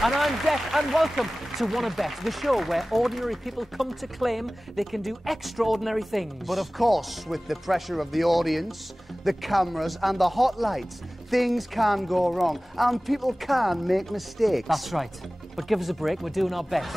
And I'm Dec, and welcome to Wanna Bet, the show where ordinary people come to claim they can do extraordinary things. But of course, with the pressure of the audience, the cameras, and the hot lights, things can go wrong, and people can make mistakes. That's right. But give us a break, we're doing our best.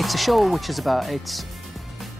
It's a show which is about it's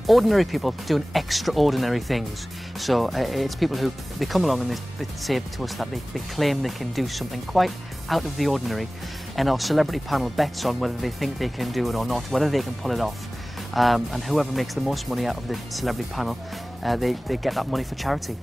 ordinary people doing extraordinary things. So uh, it's people who they come along and they, they say to us that they, they claim they can do something quite out of the ordinary, and our celebrity panel bets on whether they think they can do it or not, whether they can pull it off. Um, and whoever makes the most money out of the celebrity panel, uh, they, they get that money for charity.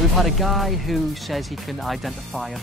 We've had a guy who says he can identify a,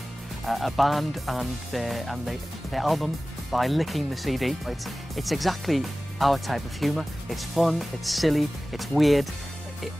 a band and their, and their, their album by licking the CD. It's, it's exactly our type of humour. It's fun, it's silly, it's weird,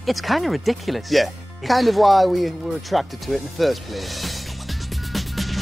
it's kind of ridiculous. Yeah, kind of why we were attracted to it in the first place.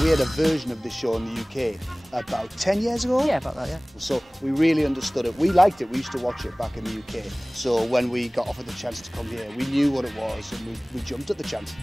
We had a version of the show in the UK about 10 years ago. Yeah, about that, yeah. So we really understood it. We liked it. We used to watch it back in the UK. So when we got offered the chance to come here, we knew what it was and we, we jumped at the chance.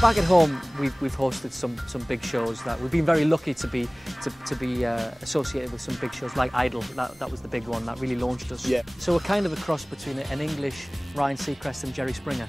Back at home, we've, we've hosted some, some big shows that we've been very lucky to be to, to be uh, associated with some big shows like Idol. That, that was the big one that really launched us. Yeah. So we're kind of a cross between an English Ryan Seacrest and Jerry Springer.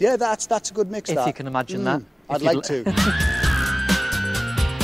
Yeah, that's that's a good mix. If that. you can imagine that. I'd like li- to.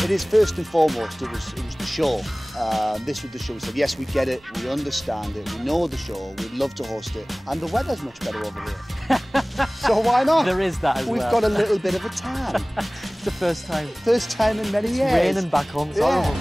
it is first and foremost. It was it was the show. Uh, this was the show. We said yes, we get it, we understand it, we know the show, we'd love to host it, and the weather's much better over here. so why not? There is that as We've well. got a little bit of a tan. It's the first time. First time in many years. raining back home. It's Yeah. horrible.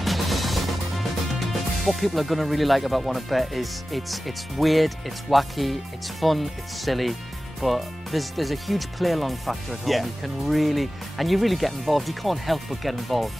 What people are going to really like about Wanna Bet is it's it's weird, it's wacky, it's fun, it's silly, but there's there's a huge play along factor at home. Yeah. You can really and you really get involved. You can't help but get involved.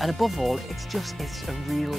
And above all, it's just it's a real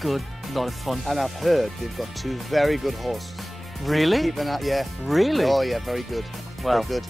good lot of fun. And I've heard they've got two very good hosts. Really? Keep an eye, yeah. Really? Oh yeah, very good. Well. very good.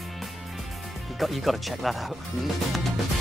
You got you got to check that out. Mm-hmm.